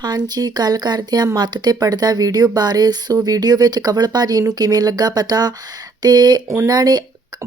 ਹਾਂਜੀ, ਗੱਲ ਕਰਦੇ ਹਾਂ ਮੱਤ ਤੇ ਪੜਦਾ ਵੀਡੀਓ ਬਾਰੇ। ਸੋ ਵੀਡੀਓ ਵਿੱਚ ਕਵਲ ਭਾਜੀ ਨੂੰ ਕਿਵੇਂ ਲੱਗਾ ਪਤਾ ਤੇ ਉਹਨਾਂ ਨੇ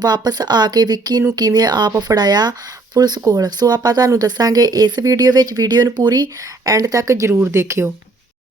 ਵਾਪਸ ਆ ਕੇ ਵਿੱਕੀ ਨੂੰ ਕਿਵੇਂ ਆਪ ਫੜਾਇਆ ਪੁਲਿਸ ਕੋਲ। ਸੋ ਆਪਾਂ ਤੁਹਾਨੂੰ ਦੱਸਾਂਗੇ ਇਸ ਵੀਡੀਓ ਵਿੱਚ। ਵੀਡੀਓ ਨੂੰ ਪੂਰੀ ਐਂਡ ਤੱਕ ਜ਼ਰੂਰ ਦੇਖਿਓ।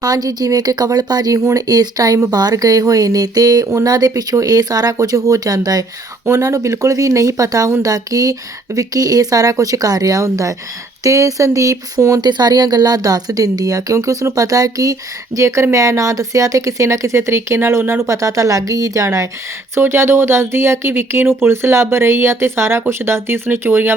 ਹਾਂਜੀ, ਜਿਵੇਂ ਕਿ ਕਵਲ ਭਾਜੀ ਹੁਣ ਇਸ ਟਾਈਮ ਬਾਹਰ ਗਏ ਹੋਏ ਨੇ ਤੇ ਉਹਨਾਂ ਦੇ ਪਿੱਛੋਂ ਇਹ ਸਾਰਾ ਕੁਝ ਹੋ ਜਾਂਦਾ ਹੈ। ਉਹਨਾਂ ਨੂੰ ਬਿਲਕੁਲ ਵੀ ਨਹੀਂ ਪਤਾ ਹੁੰਦਾ ਕਿ ਵਿੱਕੀ ਇਹ ਸਾਰਾ ਕੁਝ ਕਰ ਰਿਹਾ ਹੁੰਦਾ ਹੈ। ਤੇ ਸੰਦੀਪ ਫੋਨ ਤੇ ਸਾਰੀਆਂ ਗੱਲਾਂ ਦੱਸ ਦਿੰਦੀ ਆ, ਕਿਉਂਕਿ ਉਸ ਨੂੰ ਪਤਾ ਹੈ ਕਿ ਜੇਕਰ ਮੈਂ ਨਾ ਦੱਸਿਆ ਤੇ ਕਿਸੇ ਨਾ ਕਿਸੇ ਤਰੀਕੇ ਨਾਲ ਉਹਨਾਂ ਨੂੰ ਪਤਾ ਤਾਂ ਲੱਗ ਹੀ ਜਾਣਾ ਹੈ। ਸੋ ਜਦ ਉਹ ਦੱਸਦੀ ਆ ਕਿ ਵਿੱਕੀ ਨੂੰ ਪੁਲਿਸ ਲੱਭ ਰਹੀ ਆ ਤੇ ਸਾਰਾ ਕੁਝ ਦੱਸਦੀ, ਉਸਨੇ ਚੋਰੀਆਂ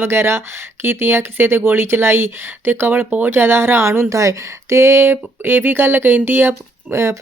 ਵਗੈਰਾ ਕੀਤੀਆਂ, ਕਿਸੇ ਤੇ ਗੋਲੀ ਚਲਾਈ ਤੇ ਕਵਲ ਬਹੁਤ ਜ਼ਿਆਦਾ ਹੈਰਾਨ ਹੁੰਦਾ ਹੈ। ਤੇ ਇਹ ਵੀ ਗੱਲ ਕਹਿੰਦੀ ਆ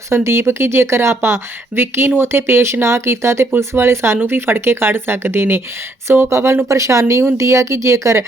ਸੰਦੀਪ ਕਿ ਜੇਕਰ ਆਪਾਂ ਵਿੱਕੀ ਨੂੰ ਉੱਥੇ ਪੇਸ਼ ਨਾ ਕੀਤਾ ਤੇ ਪੁਲਿਸ ਵਾਲੇ ਸਾਨੂੰ ਵੀ ਫੜ ਕੇ ਕੱਢ ਸਕਦੇ ਨੇ। ਸੋ ਕਵਲ ਨੂੰ ਪਰੇਸ਼ਾਨੀ ਹੁੰਦੀ ਆ ਕਿ ਜੇਕਰ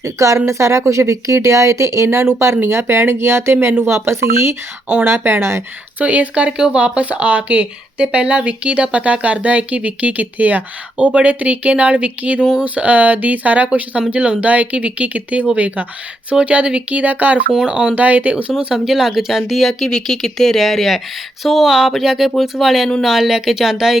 ਕਰਨ ਸਾਰਾ ਕੁਝ ਵਿੱਕੀ ਡਿਆ ਏ ਤੇ ਇਹਨਾਂ ਨੂੰ ਭਰਨੀਆਂ ਪੈਣਗੀਆਂ ਤੇ ਮੈਨੂੰ ਵਾਪਸ ਹੀ ਆਉਣਾ ਪੈਣਾ ਹੈ ਸੋ ਇਸ ਕਰਕੇ ਉਹ ਵਾਪਸ ਆ ਕੇ ਤੇ ਪਹਿਲਾਂ ਵਿੱਕੀ ਦਾ ਪਤਾ ਕਰਦਾ ਹੈ ਕਿ ਵਿੱਕੀ ਕਿੱਥੇ ਆ। ਉਹ ਬੜੇ ਤਰੀਕੇ ਨਾਲ ਵਿੱਕੀ ਨੂੰ ਸ- ਦੀ ਸਾਰਾ ਕੁਝ ਸਮਝ ਲਾਉਂਦਾ ਹੈ ਕਿ ਵਿੱਕੀ ਕਿੱਥੇ ਹੋਵੇਗਾ। ਸੋ ਜਦ ਵਿੱਕੀ ਦਾ ਘਰ ਫੋਨ ਆਉਂਦਾ ਹੈ ਤੇ ਉਸ ਨੂੰ ਸਮਝ ਲੱਗ ਜਾਂਦੀ ਆ ਕਿ ਵਿੱਕੀ ਕਿੱਥੇ ਰਹਿ ਰਿਹਾ ਹੈ ਸੋ ਆਪ ਜਾ ਕੇ ਪੁਲਿਸ ਵਾਲਿਆਂ ਨੂੰ ਨਾਲ ਲੈ ਕੇ ਜਾਂਦਾ ਹੈ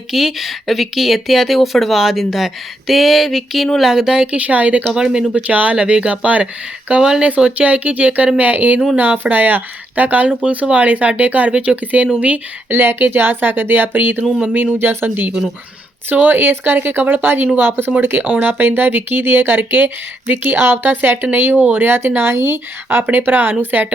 ਕਿ ਵਿੱਕੀ ਇੱਥੇ ਆ ਤੇ ਉਹ ਫੜਵਾ ਦਿੰਦਾ ਹੈ। ਤੇ ਵਿੱਕੀ ਨੂੰ ਲੱਗਦਾ ਹੈ ਕਿ ਸ਼ਾਇਦ ਕਵਲ ਮੈਨੂੰ ਬਚਾ ਲਵੇਗਾ, ਪਰ ਕਵਲ ਨੇ ਸੋਚਿਆ ਹੈ ਕਿ ਜੇਕਰ ਮੈਂ ਇਹਨੂੰ ਨਾ ਫੜਾਇਆ, ਤਾਂ ਕੱਲ ਨੂੰ ਪੁਲਿਸ ਵਾਲੇ ਸਾਡੇ ਘਰ ਵਿੱਚੋਂ ਕਿਸੇ ਨੂੰ ਵੀ ਲੈ ਕੇ ਜਾ ਸਕਦੇ ਆ, ਪ੍ਰੀਤ ਨੂੰ, ਮੰਮੀ ਨੂੰ ਜਾਂ ਸੰਦੀਪ ਨੂੰ। ਸੋ ਇਸ ਕਰਕੇ ਕਵਲ ਭਾਜੀ ਨੂੰ ਵਾਪਸ ਮੁੜ ਕੇ ਆਉਣਾ ਪੈਂਦਾ ਵਿੱਕੀ ਦੇ ਕਰਕੇ ਵਿੱਕੀ ਆਪ ਤਾਂ ਸੈੱਟ ਨਹੀਂ ਹੋ ਰਿਹਾ ਤੇ ਨਾ ਹੀ ਆਪਣੇ ਭਰਾ ਨੂੰ ਸੈੱਟ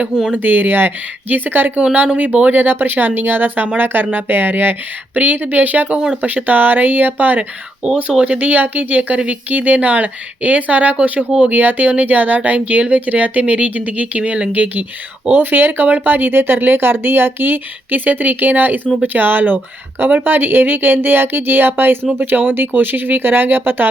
ਹੋਣ ਦੇ ਰਿਹਾ ਹੈ। ਜਿਸ ਕਰਕੇ ਉਹਨਾਂ ਨੂੰ ਵੀ ਬਹੁਤ ਜ਼ਿਆਦਾ ਪਰੇਸ਼ਾਨੀਆਂ ਦਾ ਸਾਹਮਣਾ ਕਰਨਾ ਪੈ ਰਿਹਾ ਹੈ। ਪ੍ਰੀਤ ਬੇਸ਼ੱਕ ਹੁਣ ਪਛਤਾ ਰਹੀ ਹੈ, ਪਰ ਉਹ ਸੋਚਦੀ ਆ ਕਿ ਜੇਕਰ ਵਿੱਕੀ ਦੇ ਨਾਲ ਇਹ ਸਾਰਾ ਕੁਝ ਹੋ ਗਿਆ ਤੇ ਉਹਨੇ ਜ਼ਿਆਦਾ ਟਾਈਮ ਜੇਲ੍ਹ ਵਿੱਚ ਰਿਹਾ ਤੇ ਮੇਰੀ ਜ਼ਿੰਦਗੀ ਕਿਵੇਂ ਲੰਘੇਗੀ? ਉਹ ਫੇਰ ਕਵਲ ਭਾਜੀ ਦੇ ਤਰਲੇ ਕਰਦੀ ਆ ਕਿ ਕਿਸੇ ਤਰੀਕੇ ਨਾਲ ਇਸ ਨੂੰ ਬਚਾ ਲਓ। ਕਵਲ ਭਾਜੀ ਇਹ ਵੀ ਕਹਿੰਦੇ ਆ ਕਿ ਜੇ ਆਪਾਂ ਇਸ ਨੂੰ ਬਚਾਉਣ ਦੀ ਕੋਸ਼ਿਸ਼ ਵੀ ਕਰਾਂਗੇ, ਆਪਾਂ ਤਾਂ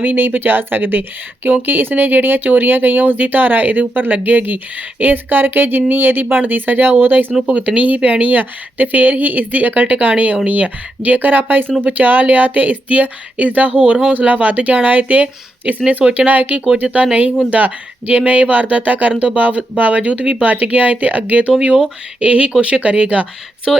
ਵੀ ਨਹੀਂ ਬਚਾ ਸਕਦੇ, ਕਿਉਂਕਿ ਇਸ ਨੇ ਜਿਹੜੀਆਂ ਚੋਰੀਆਂ ਕਈਆਂ ਉਸ ਦੀ ਧਾਰਾ ਇਹਦੇ ਉੱਪਰ ਲੱਗੇਗੀ। ਇਸ ਕਰਕੇ ਜਿੰਨੀ ਇਹਦੀ ਬਣਦੀ ਸਜ਼ਾ, ਉਹ ਤਾਂ ਇਸ ਨੂੰ ਭੁਗਤਣੀ ਹੀ ਪੈਣੀ ਆ ਤੇ ਫੇਰ ਹੀ ਇਸ ਦੀ ਅਕਲ ਟਿਕਾਣੇ ਆਉਣੀ ਆ। ਜੇਕਰ ਆਪਾਂ ਇਸ ਨੂੰ ਬਚਾ ਲਿਆ ਤੇ ਇਸ ਦੀ ਇਸ ਦਾ ਹੋਰ ਹੌਸਲਾ ਵੱਧ ਜਾਣਾ ਹੈ ਤੇ ਇਸ ਨੇ ਸੋਚਣਾ ਹੈ ਕਿ ਕੁਝ ਤਾਂ ਨਹੀਂ ਹੁੰਦਾ। ਜੇ ਮੈਂ ਇਹ ਵਾਰਦਾਤਾਂ ਕਰਨ ਤੋਂ ਬਾਵ- ਬਾਵਜੂਦ ਵੀ ਬਚ ਗਿਆ ਹੈ ਤੇ ਅੱਗੇ ਤੋਂ ਵੀ ਉਹ ਇਹੀ ਕੁਛ ਕਰੇਗਾ। ਸੋ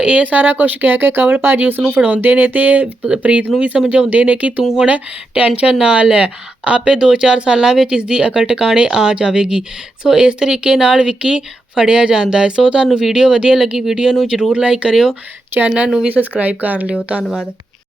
ਇਹ ਸਾਰਾ ਕੁਝ ਕਹਿ ਕੇ ਕਵਲ ਭਾਜੀ ਉਸ ਨੂੰ ਫੜਾਉਂਦੇ ਨੇ ਤੇ ਪ੍ਰੀਤ ਨੂੰ ਵੀ ਸਮਝਾਉਂਦੇ ਨੇ ਕਿ ਤੂੰ ਹੁਣ ਟੈਨਸ਼ਨ ਨਾ ਲੈ। ਆਪੇ 2-4 ਸਾਲਾਂ ਵਿੱਚ ਇਸ ਦੀ ਅਕਲ ਟਿਕਾਣੇ ਆ ਜਾਵੇਗੀ। ਸੋ ਇਸ ਤਰੀਕੇ ਨਾਲ ਵਿੱਕੀ ਫੜਿਆ ਜਾਂਦਾ ਹੈ ਸੋ ਤੁਹਾਨੂੰ ਵੀਡੀਓ ਵਧੀਆ ਲੱਗੀ, ਵੀਡੀਓ ਨੂੰ ਜਰੂਰ ਲਾਈਕ ਕਰਿਓ। ਚੈਨਲ ਨੂੰ ਵੀ ਸਬਸਕ੍ਰਾਈਬ ਕਰ ਲਿਓ। ਧੰਨਵਾਦ।